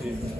team.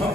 máu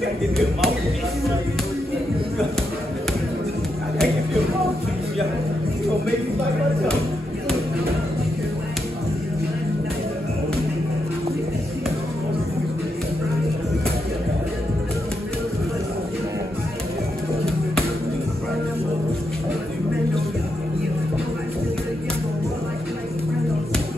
Cái đường máu Anh đường máu biết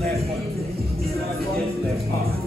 last month. Somebody did it last month.